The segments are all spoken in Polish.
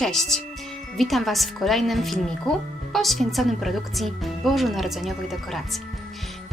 Cześć! Witam Was w kolejnym filmiku poświęconym produkcji bożonarodzeniowych dekoracji.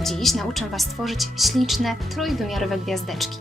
Dziś nauczę Was tworzyć śliczne, trójwymiarowe gwiazdeczki.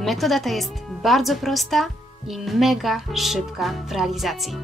Metoda ta jest bardzo prosta i mega szybka w realizacji.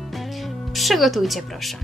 Przygotujcie proszę.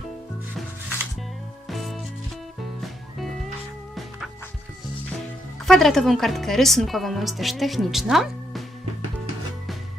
Kwadratową kartkę rysunkową bądź też techniczną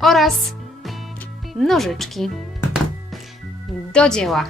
oraz nożyczki. Do dzieła!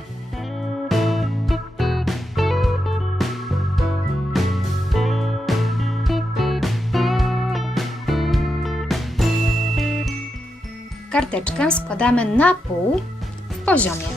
Karteczkę składamy na pół w poziomie.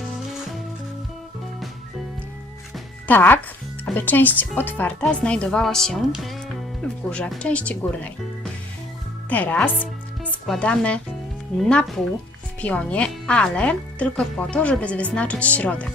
Tak, aby część otwarta znajdowała się w górze, w części górnej. Teraz składamy na pół pionie, ale tylko po to, żeby wyznaczyć środek.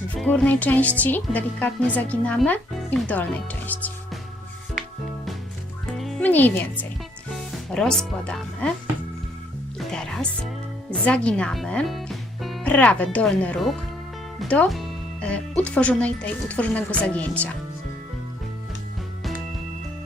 W górnej części delikatnie zaginamy i w dolnej części. Mniej więcej. Rozkładamy i teraz zaginamy prawy dolny róg do e, utworzonej tej utworzonego zagięcia.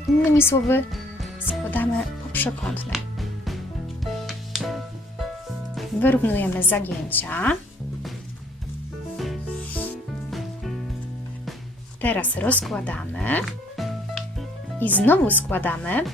Innymi słowy, składamy po przekątnej. Wyrównujemy zagięcia. Teraz rozkładamy i znowu składamy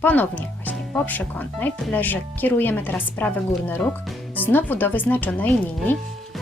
ponownie właśnie po przekątnej, tyle że kierujemy teraz prawy górny róg znowu do wyznaczonej linii,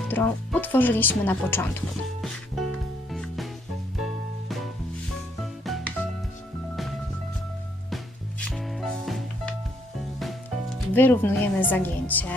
którą utworzyliśmy na początku. Wyrównujemy zagięcie,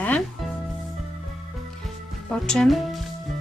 po czym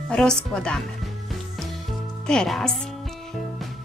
rozkładamy. Teraz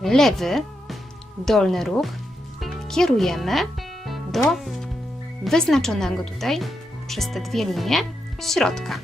lewy dolny róg kierujemy do wyznaczonego tutaj przez te dwie linie środka.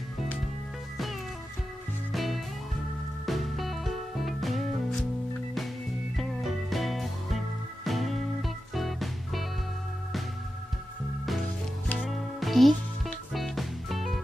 I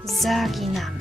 zaginamy.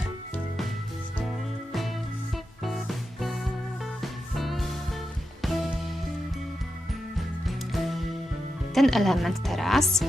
Ten element teraz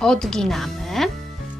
odginamy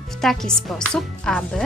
w taki sposób, aby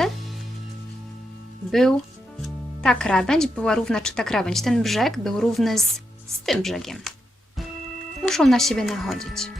był ta krawędź była równa, czy ta krawędź, ten brzeg był równy z, z tym brzegiem. Muszą na siebie nachodzić.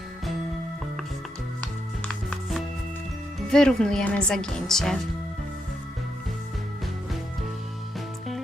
Wyrównujemy zagięcie.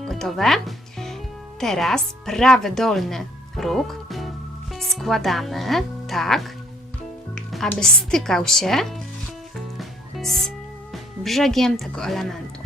Gotowe? Teraz prawy dolny róg składamy tak, aby stykał się z brzegiem tego elementu.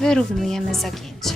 Wyrównujemy zagięcie.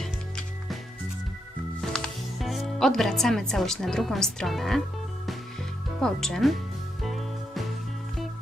Odwracamy całość na drugą stronę, po czym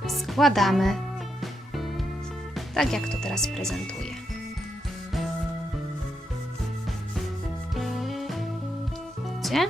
składamy tak, jak to teraz prezentuję. Widzicie?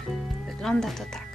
Wygląda to tak.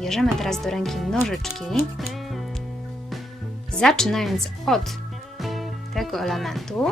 Bierzemy teraz do ręki nożyczki, zaczynając od tego elementu,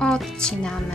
odcinamy.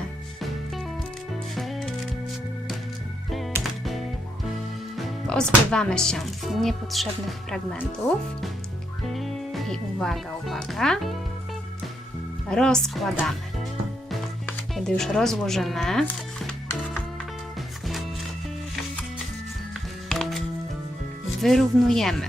Pozbywamy się niepotrzebnych fragmentów i uwaga, uwaga, rozkładamy. Kiedy już rozłożymy, wyrównujemy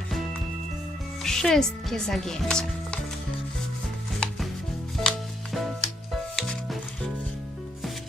wszystkie zagięcia.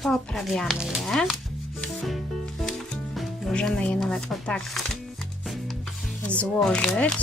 Poprawiamy je. Możemy je nawet o tak złożyć.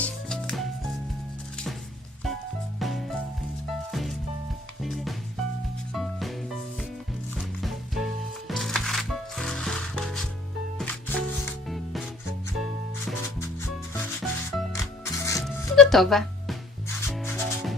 Gotowe.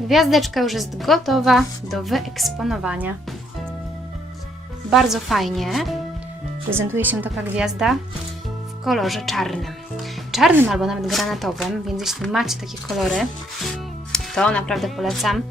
Gwiazdeczka już jest gotowa do wyeksponowania. Bardzo fajnie prezentuje się taka gwiazda w kolorze czarnym. Czarnym albo nawet granatowym, więc jeśli macie takie kolory, to naprawdę polecam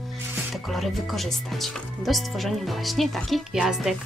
te kolory wykorzystać do stworzenia właśnie takich gwiazdek.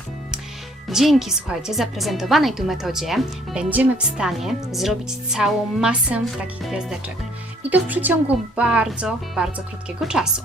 Dzięki, słuchajcie, zaprezentowanej tu metodzie będziemy w stanie zrobić całą masę takich gwiazdeczek. I to w przeciągu bardzo, bardzo krótkiego czasu.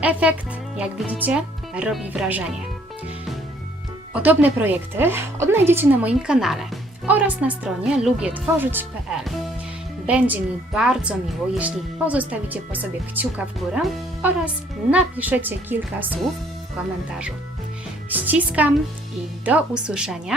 Efekt, jak widzicie, robi wrażenie. Podobne projekty odnajdziecie na moim kanale oraz na stronie lubietworzyć.pl. Będzie mi bardzo miło, jeśli pozostawicie po sobie kciuka w górę oraz napiszecie kilka słów w komentarzu. Ściskam i do usłyszenia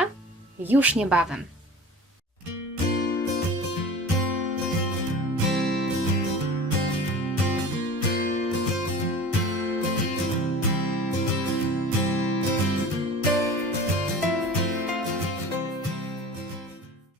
już niebawem.